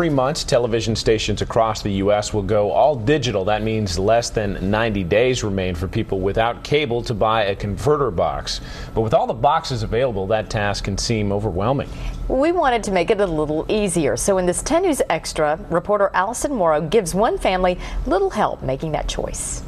Three months, television stations across the U.S. will go all digital. That means less than 90 days remain for people without cable to buy a converter box. But with all the boxes available, that task can seem overwhelming. We wanted to make it a little easier. So in this 10 News Extra, reporter Allison Morrow gives one family little help making that choice.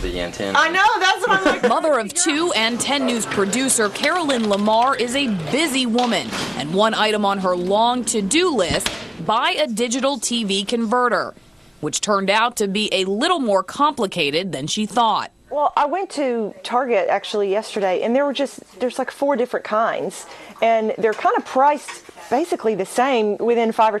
The antenna. I know, that's what I'm like. Mother of two and 10 News producer Carolyn Lamar is a busy woman, and one item on her long to do list buy a digital TV converter, which turned out to be a little more complicated than she thought. Well, I went to Target actually yesterday, and there were just, there's like four different kinds, and they're kind of priced basically the same within five or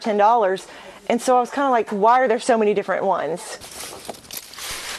ten dollars. And so I was kind of like, why are there so many different ones?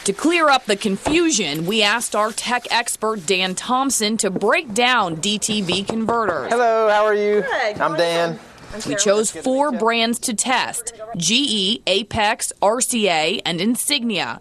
To clear up the confusion, we asked our tech expert Dan Thompson to break down DTV converters. Hello, how are you? Good. I'm Dan. We chose four brands to test GE, Apex, RCA, and Insignia.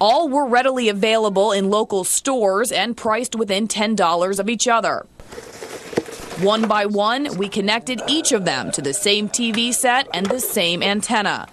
All were readily available in local stores and priced within $10 of each other. One by one, we connected each of them to the same TV set and the same antenna.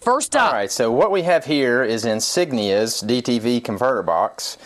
First up, All right, so what we have here is Insignia's DTV converter box.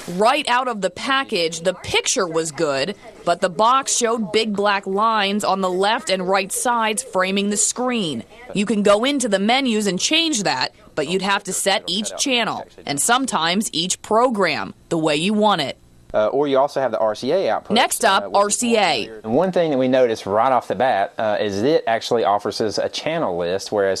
Right out of the package, the picture was good, but the box showed big black lines on the left and right sides framing the screen. You can go into the menus and change that, but you'd have to set each channel and sometimes each program the way you want it. Uh, or you also have the RCA output. Next up, uh, is more RCA. One thing that we noticed right off the bat uh, is it actually offers us a channel list, whereas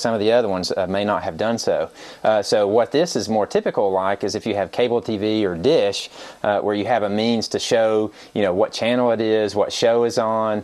some of the other ones uh, may not have done so. Uh, so what this is more typical like is if you have cable TV or dish, uh, where you have a means to show, you know, what channel it is, what show is on.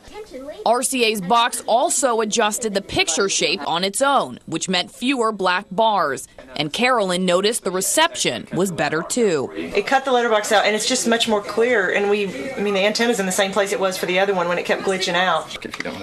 RCA's box also adjusted the picture shape on its own, which meant fewer black bars. And Carolyn noticed the reception was better too. It cut the letterbox out, and it's just much more clear. And we, I mean, the antenna's in the same place it was for the other one when it kept glitching out.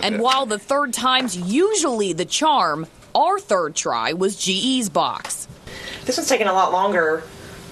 And while the third time's usually the charm, our third try was GE's box. This one's taking a lot longer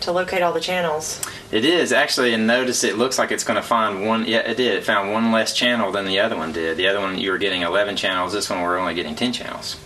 to locate all the channels. It is actually, and notice it looks like it's going to find one. Yeah, it did. It found one less channel than the other one did. The other one you were getting 11 channels. This one we're only getting 10 channels.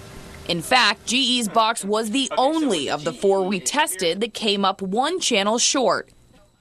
In fact, GE's box was the only of the four we tested that came up one channel short.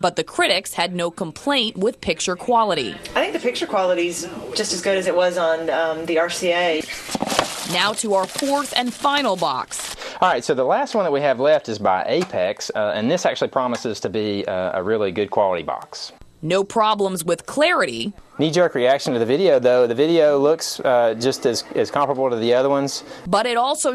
But the critics had no complaint with picture quality. I think the picture quality's just as good as it was on um, the RCA. Now to our fourth and final box. All right, so the last one that we have left is by Apex, uh, and this actually promises to be uh, a really good quality box. No problems with clarity, Knee jerk reaction to the video, though. The video looks uh, just as, as comparable to the other ones. but it also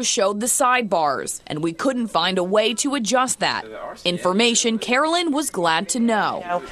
showed the sidebars, and we couldn't find a way to adjust that. Information Carolyn was glad to know. Know,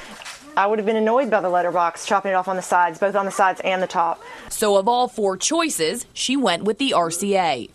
I would have been annoyed by the letterbox chopping it off on the sides, both on the sides and the top. So, of all four choices, she went with the RCA.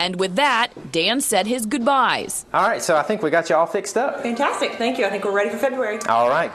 And with that, Dan said his goodbyes. All right, so I think we got you all fixed up. Fantastic, thank you. I think we're ready for February. All right.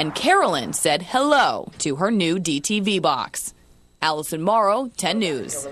And Carolyn said hello to her new DTV box. Allison Morrow, 10 News.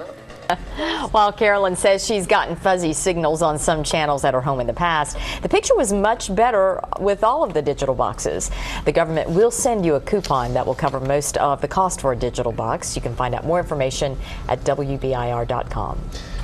While Carolyn says she's gotten fuzzy signals on some channels at her home in the past, the picture was much better with all of the digital boxes. The government will send you a coupon that will cover most of the cost for a digital box. You can find out more information at WBIR.com.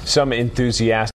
Some enthusiastic